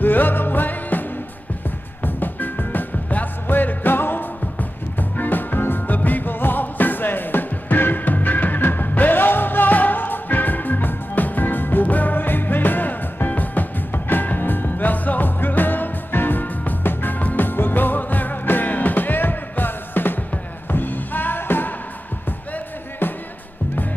the other way.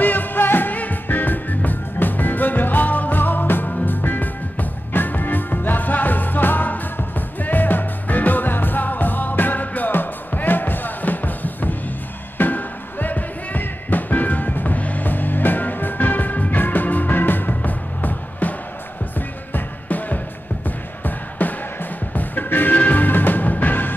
be a